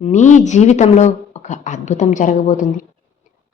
నీ జీవితంలో ఒక అద్భుతం జరగబోతుంది.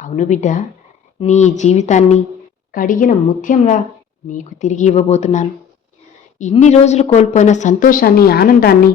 అవును బిడ్డ నీ జీవితాన్ని కడిగిన ముత్యంలా నీకు తిరిగి ఇవ్వబోతున్నాను. ఇన్ని రోజులు కోల్పోయిన సంతోషాన్ని ఆనందాన్ని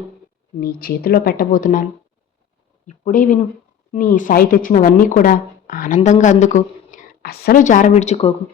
నీ చేతిలో పెట్టబోతున్నాను. ఇప్పుడే విను నీ సాయి తెచ్చినవన్నీ కూడా ఆనందంగా అందుకో అస్సలు జార విడుచుకోకు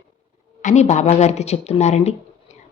అని బాబాగారితో చెప్తున్నారండి.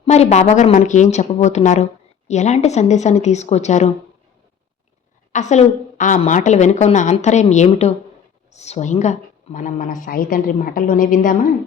మరి బాబాగారు మనకి ఏం చెప్పబోతున్నారో ఎలాంటి సందేశాన్ని తీసుకొచ్చారో అసలు ఆ మాటల వెనుక ఉన్న ఆంతర్యం ఏమిటో స్వయంగా మనం మన సాయి తండ్రి మాటల్లోనే విందామా?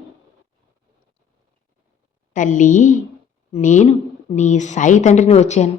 తల్లి నేను నీ సాయి తండ్రిని వచ్చాను.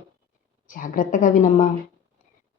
జాగ్రత్తగా వినమ్మా.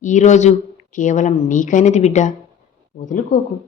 ఈరోజు కేవలం నీకైనది బిడ్డ వదులుకోకు.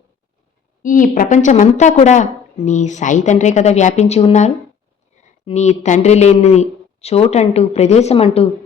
ఈ ప్రపంచమంతా కూడా నీ సాయి తండ్రే కదా వ్యాపించి ఉన్నారు. నీ తండ్రి లేని చోటంటూ ప్రదేశం అంటూ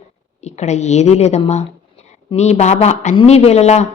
ఇక్కడ ఏదీ లేదమ్మా. నీ బాబా అన్ని వేళలా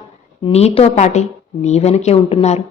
నీతో పాటే నీ వెనకే ఉంటున్నారు.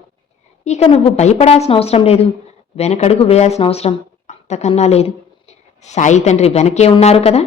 ఇక నువ్వు భయపడాల్సిన అవసరం లేదు. వెనకడుగు వేయాల్సిన అవసరం అంతకన్నా లేదు. సాయి తండ్రి వెనకే ఉన్నారు కదా?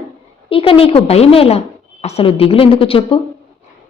ఇక నీకు భయమేలా? అసలు దిగులెందుకు చెప్పు?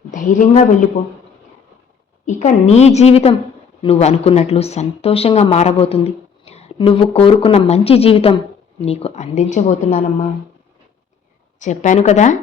ధైర్యంగా వెళ్ళిపో. ఇక నీ జీవితం నువ్వు అనుకున్నట్లు సంతోషంగా మారబోతుంది. నువ్వు కోరుకున్న మంచి జీవితం నీకు అందించబోతున్నానమ్మా. చెప్పాను కదా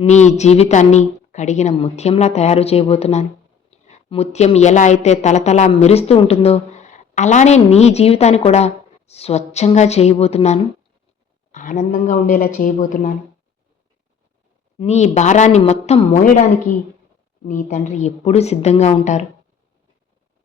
నీ జీవితాన్ని కడిగిన ముత్యంలా తయారు చేయబోతున్నాను. ముత్యం ఎలా అయితే తలతలా మెరుస్తూ ఉంటుందో అలానే నీ జీవితాన్ని కూడా స్వచ్ఛంగా చేయబోతున్నాను. ఆనందంగా ఉండేలా చేయబోతున్నాను. నీ భారాన్ని మొత్తం మోయడానికి నీ తండ్రి ఎప్పుడూ సిద్ధంగా ఉంటారు.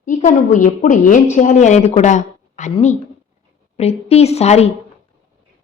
ఇక నువ్వు ఎప్పుడు ఏం చేయాలి అనేది కూడా అన్నీ ప్రతిసారి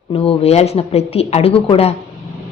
నువ్వు వేయాల్సిన ప్రతి అడుగు కూడా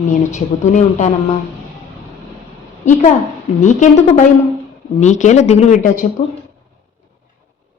నేను చెబుతూనే ఉంటానమ్మా. ఇక నీకెందుకు భయము? నీకేలా దిగులు బిడ్డా చెప్పు.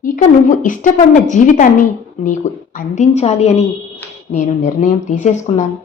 ఇక నువ్వు ఇష్టపడిన జీవితాన్ని నీకు అందించాలి అని నేను నిర్ణయం తీసేసుకున్నాను.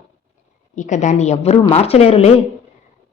ఇక దాన్ని ఎవ్వరూ మార్చలేరులే.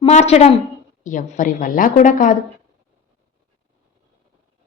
మార్చడం ఎవ్వరి వల్ల కూడా కాదు.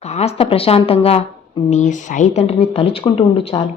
కాస్త ప్రశాంతంగా నీ సాయి తండ్రిని తలుచుకుంటూ ఉండు చాలు.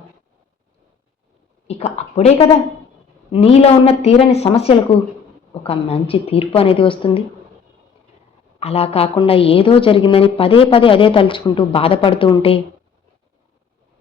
ఇక అప్పుడే కదా నీలో ఉన్న తీరని సమస్యలకు ఒక మంచి తీర్పు అనేది వస్తుంది. అలా కాకుండా ఏదో జరిగిందని పదే పదే అదే తలుచుకుంటూ బాధపడుతూ ఉంటే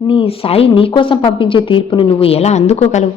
నీ సాయి నీకోసం పంపించే తీర్పును నువ్వు ఎలా అందుకోగలవు?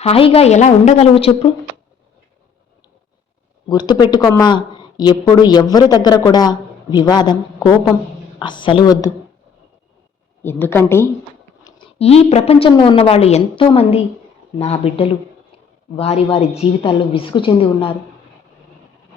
హాయిగా ఎలా ఉండగలవు చెప్పు. గుర్తుపెట్టుకోమ్మా ఎప్పుడు ఎవ్వరి దగ్గర కూడా వివాదం కోపం అస్సలు వద్దు. ఎందుకంటే ఈ ప్రపంచంలో ఉన్న వాళ్ళు ఎంతోమంది నా బిడ్డలు. వారి వారి జీవితాల్లో విసుగు చెంది ఉన్నారు.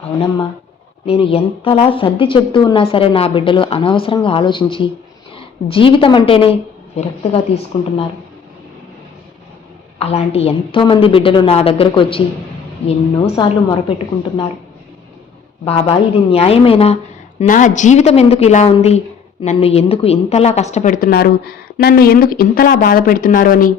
అవునమ్మా నేను ఎంతలా సర్ది చెప్తూ ఉన్నా సరే నా బిడ్డలు అనవసరంగా ఆలోచించి జీవితం అంటేనే విరక్తిగా తీసుకుంటున్నారు. అలాంటి ఎంతోమంది బిడ్డలు నా దగ్గరకు వచ్చి ఎన్నోసార్లు మొరపెట్టుకుంటున్నారు. బాబా ఇది న్యాయమేనా? నా జీవితం ఎందుకు ఇలా ఉంది? నన్ను ఎందుకు ఇంతలా కష్టపెడుతున్నారు? నన్ను ఎందుకు ఇంతలా బాధ పెడుతున్నారు అని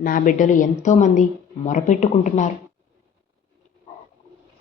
నా బిడ్డలు ఎంతోమంది మొరపెట్టుకుంటున్నారు.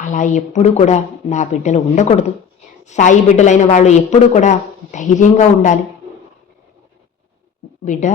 అలా ఎప్పుడు కూడా నా బిడ్డలు ఉండకూడదు. సాయి బిడ్డలైన వాళ్ళు ఎప్పుడు కూడా ధైర్యంగా ఉండాలి. బిడ్డ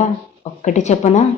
ఒక్కటి చెప్పనా?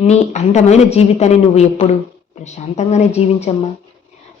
నీ అందమైన జీవితాన్ని నువ్వు ఎప్పుడు ప్రశాంతంగానే జీవించమ్మా.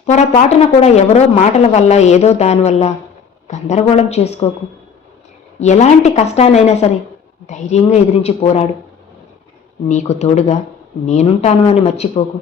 పొరపాటున కూడా ఎవరో మాటల వల్ల ఏదో దానివల్ల గందరగోళం చేసుకోకు. ఎలాంటి కష్టాన్నైనా సరే ధైర్యంగా ఎదిరించి పోరాడు. నీకు తోడుగా నేనుంటాను అని మర్చిపోకు.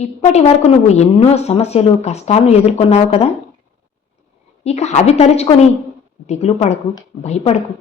ఇప్పటి వరకు నువ్వు ఎన్నో సమస్యలు కష్టాలను ఎదుర్కొన్నావు కదా? ఇక అవి తలుచుకొని దిగులు పడకు భయపడకు.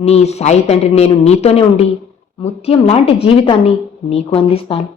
నీ సాయి తండ్రి నేను నీతోనే ఉండి ముత్యం లాంటి జీవితాన్ని నీకు అందిస్తాను.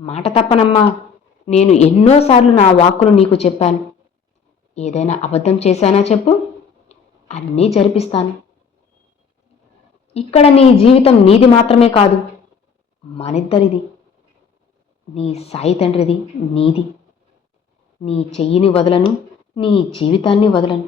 మాట తప్పనమ్మా నేను ఎన్నోసార్లు నా వాక్కులు నీకు చెప్పాను. ఏదైనా అబద్ధం చేశానా చెప్పు? అన్నీ జరిపిస్తాను. ఇక్కడ నీ జీవితం నీది మాత్రమే కాదు మనిద్దరిది. నీ సాయి తండ్రిది నీది. నీ చెయ్యిని వదలను నీ జీవితాన్ని వదలను.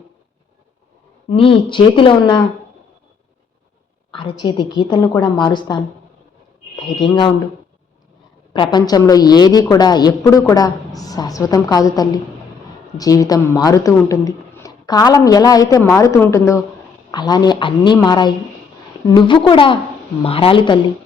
నీ చేతిలో ఉన్న అరచేతి గీతలను కూడా మారుస్తాను. ధైర్యంగా ఉండు. ప్రపంచంలో ఏది కూడా ఎప్పుడూ కూడా శాశ్వతం కాదు తల్లి. జీవితం మారుతూ ఉంటుంది. కాలం ఎలా అయితే మారుతూ ఉంటుందో అలానే అన్నీ మారాయి. నువ్వు కూడా మారాలి తల్లి.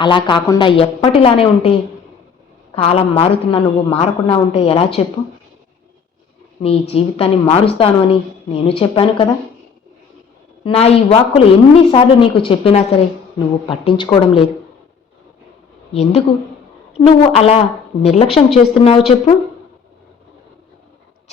అలా కాకుండా ఎప్పటిలానే ఉంటే కాలం మారుతున్నా నువ్వు మారకుండా ఉంటే ఎలా చెప్పు? నీ జీవితాన్ని మారుస్తాను అని నేను చెప్పాను కదా? నా ఈ వాక్కులు ఎన్నిసార్లు నీకు చెప్పినా సరే నువ్వు పట్టించుకోవడం లేదు. ఎందుకు? నువ్వు అలా నిర్లక్ష్యం చేస్తున్నావు చెప్పు.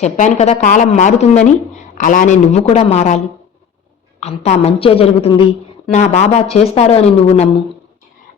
చెప్పాను కదా కాలం మారుతుందని అలానే నువ్వు కూడా మారాలి. అంతా మంచే జరుగుతుంది. నా బాబా చేస్తారు అని నువ్వు నమ్ము.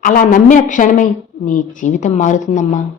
అలా నమ్మిన క్షణమే నీ జీవితం మారుతుందమ్మా.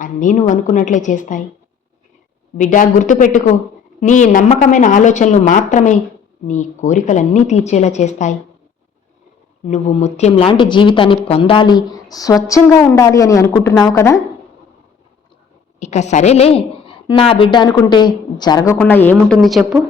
అన్నీ నువ్వు అనుకున్నట్లే చేస్తాయి. బిడ్డ గుర్తుపెట్టుకో నీ నమ్మకమైన ఆలోచనలు మాత్రమే నీ కోరికలన్నీ తీర్చేలా చేస్తాయి. నువ్వు ముత్యం లాంటి జీవితాన్ని పొందాలి స్వచ్ఛంగా ఉండాలి అని అనుకుంటున్నావు కదా? ఇక సరేలే నా బిడ్డ అనుకుంటే జరగకుండా ఏముంటుంది చెప్పు?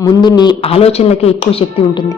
ముందు నీ ఆలోచనలకే ఎక్కువ శక్తి ఉంటుంది.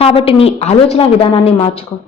కాబట్టి నీ ఆలోచన విధానాన్ని మార్చుకో.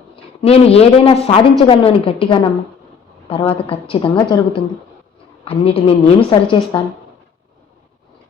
నేను ఏదైనా సాధించగలను అని గట్టిగా నమ్ము. తర్వాత ఖచ్చితంగా జరుగుతుంది. అన్నిటినీ నేను సరిచేస్తాను.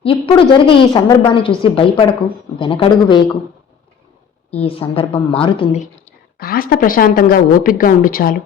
ఇప్పుడు జరిగే ఈ సందర్భాన్ని చూసి భయపడకు వెనకడుగు వేయకు. ఈ సందర్భం మారుతుంది. కాస్త ప్రశాంతంగా ఓపిగ్గా ఉండు చాలు.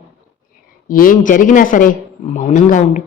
ఏం జరిగినా సరే మౌనంగా ఉండు.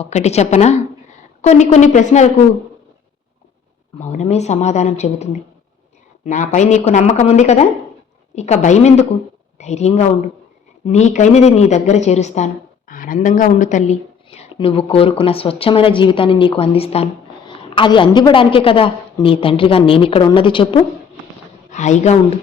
ఒక్కటి చెప్పనా? కొన్ని కొన్ని ప్రశ్నలకు మౌనమే సమాధానం చెబుతుంది. నాపై నీకు నమ్మకం ఉంది కదా? ఇక భయం ఎందుకు ధైర్యంగా ఉండు. నీకైనది నీ దగ్గర చేరుస్తాను. ఆనందంగా ఉండు తల్లి. నువ్వు కోరుకున్న స్వచ్ఛమైన జీవితాన్ని నీకు అందిస్తాను. అది అందివ్వడానికే కదా నీ తండ్రిగా నేనిక్కడ ఉన్నది చెప్పు. హాయిగా ఉండు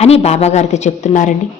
అని బాబాగారితో చెప్తున్నారండి.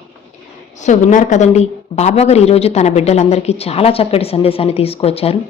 సో విన్నారు కదండి బాబాగారు ఈరోజు తన బిడ్డలందరికీ చాలా చక్కటి సందేశాన్ని తీసుకువచ్చారు.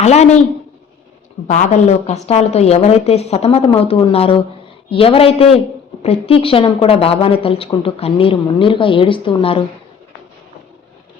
అలానే బాధల్లో కష్టాలతో ఎవరైతే సతమతమవుతూ ఉన్నారో ఎవరైతే ప్రతి క్షణం కూడా బాబాని తలుచుకుంటూ కన్నీరు మున్నీరుగా ఏడుస్తూ ఉన్నారు.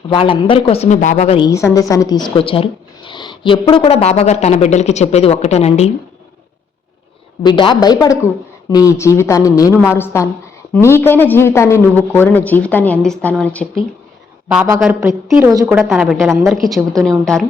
వాళ్ళందరి కోసమే బాబాగారు ఈ సందేశాన్ని తీసుకొచ్చారు. ఎప్పుడు కూడా బాబాగారు తన బిడ్డలకి చెప్పేది ఒక్కటేనండి. బిడ్డ భయపడకు. నీ జీవితాన్ని నేను మారుస్తాను. నీకైన జీవితాన్ని నువ్వు కోరిన జీవితాన్ని అందిస్తాను అని చెప్పి బాబాగారు ప్రతిరోజు కూడా తన బిడ్డలందరికీ చెబుతూనే ఉంటారు.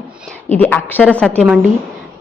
ఇది అక్షర సత్యం అండి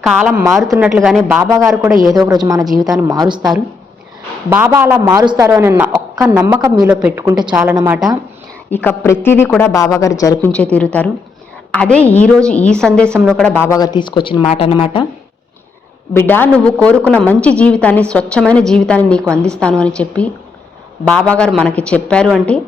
కాలం మారుతున్నట్లుగానే బాబాగారు కూడా ఏదో ఒక రోజు మన జీవితాన్ని మారుస్తారు. బాబా అలా మారుస్తారు అని న- ఒక్క నమ్మకం మీలో పెట్టుకుంటే చాలన్నమాట. ఇక ప్రతిదీ కూడా బాబాగారు జరిపించే తీరుతారు. అదే ఈరోజు ఈ సందేశంలో కూడా బాబాగారు తీసుకొచ్చిన మాట అనమాట బిడ్డ నువ్వు కోరుకున్న మంచి జీవితాన్ని స్వచ్ఛమైన జీవితాన్ని నీకు అందిస్తాను అని చెప్పి బాబాగారు మనకి చెప్పారు అంటే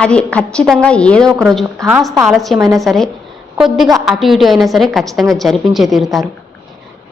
అది ఖచ్చితంగా ఏదో ఒక రోజు కాస్త ఆలస్యమైనా సరే కొద్దిగా అటు ఇటు అయినా సరే ఖచ్చితంగా జరిపించే తీరుతారు.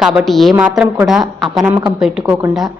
కాబట్టి ఏమాత్రం కూడా అపనమ్మకం పెట్టుకోకుండా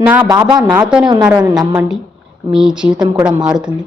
నా బాబా నాతోనే ఉన్నారు అని నమ్మండి. మీ జీవితం కూడా మారుతుంది.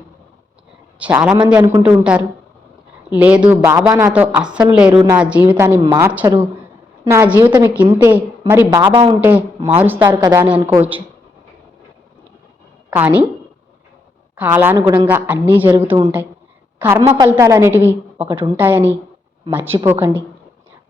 చాలామంది అనుకుంటూ ఉంటారు లేదు బాబా నాతో అస్సలు లేరు నా జీవితాన్ని మార్చరు నా జీవితం కింతే ఇంతే మరి బాబా ఉంటే మారుస్తారు కదా అని అనుకోవచ్చు. కానీ కాలానుగుణంగా అన్నీ జరుగుతూ ఉంటాయి. కర్మ ఫలితాలు అనేటివి ఒకటి ఉంటాయని మర్చిపోకండి.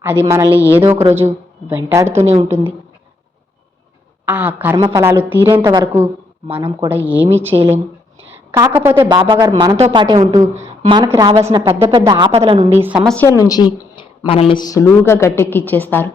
అది మనల్ని ఏదో ఒక రోజు వెంటాడుతూనే ఉంటుంది. ఆ కర్మ ఫలాలు తీరేంత వరకు మనం కూడా ఏమీ చేయలేము కాకపోతే బాబాగారు మనతో పాటే ఉంటూ మనకి రావాల్సిన పెద్ద పెద్ద ఆపదల నుండి సమస్యల నుంచి మనల్ని సులువుగా గట్టెక్కిచ్చేస్తారు.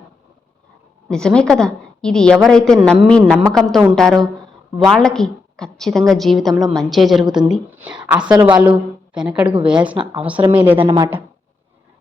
నిజమే కదా? ఇది ఎవరైతే నమ్మి నమ్మకంతో ఉంటారో వాళ్ళకి ఖచ్చితంగా జీవితంలో మంచే జరుగుతుంది. అసలు వాళ్ళు వెనకడుగు వేయాల్సిన అవసరమే లేదన్నమాట.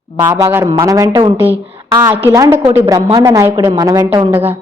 బాబాగారు మన వెంట ఉంటే ఆ అఖిలాండ కోటి బ్రహ్మాండ నాయకుడే మన వెంట ఉండగా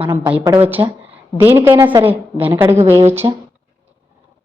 మనం భయపడవచ్చా? దేనికైనా సరే వెనకడుగు వేయవచ్చా?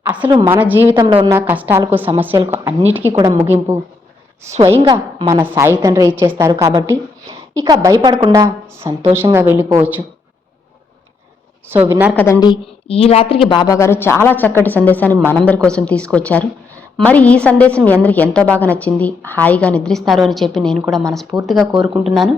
అసలు మన జీవితంలో ఉన్న కష్టాలకు సమస్యలకు అన్నిటికీ కూడా ముగింపు స్వయంగా మన సాయి తండ్రి ఇచ్చేస్తారు కాబట్టి ఇక భయపడకుండా సంతోషంగా వెళ్ళిపోవచ్చు. సో విన్నారు కదండి ఈ రాత్రికి బాబా గారు చాలా చక్కటి సందేశాన్ని మనందరి కోసం తీసుకొచ్చారు. మరి ఈ సందేశం మీ అందరికి ఎంతో బాగా నచ్చింది హాయిగా నిద్రిస్తారు అని చెప్పి నేను కూడా మనస్ఫూర్తిగా కోరుకుంటున్నాను.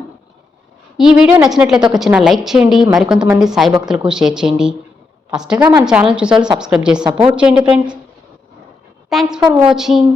ఈ వీడియో నచ్చినట్లయితే ఒక చిన్న లైక్ చేయండి మరికొంతమంది సాయి భక్తులకు షేర్ చేయండి. ఫస్ట్గా మన ఛానల్ చూసేవాళ్ళు సబ్స్క్రైబ్ చేసి సపోర్ట్ చేయండి friends. Thanks for watching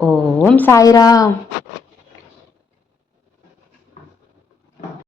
Om Sairam.